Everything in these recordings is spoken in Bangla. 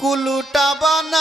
কুলুটা বানাইলে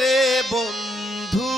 রে বন্ধু।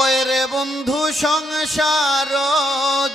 ওই রে বন্ধু সংসার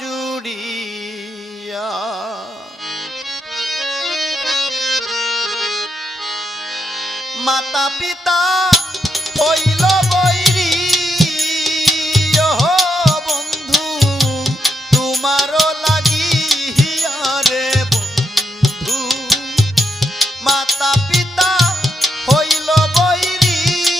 জুড়িয়া। মাতা পিতা হইল Marón.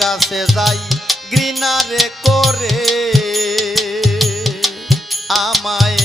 কাছে যাই ঘৃণারে করে। আমায়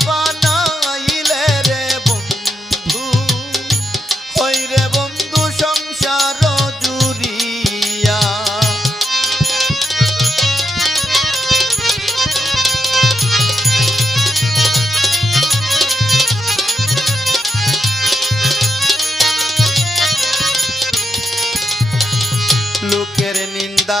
লোকের নিন্দা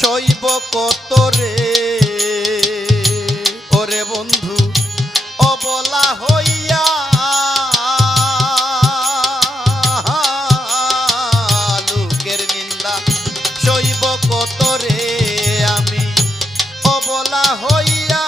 সইব কত রে? ওরে বন্ধু, অবলা হইয়া লোকের নিন্দা সইব কত রে? আমি অবলা হইয়া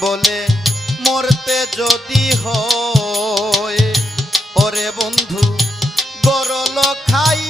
বলে মরতে যদি হয় ওরে বন্ধু গরল খাই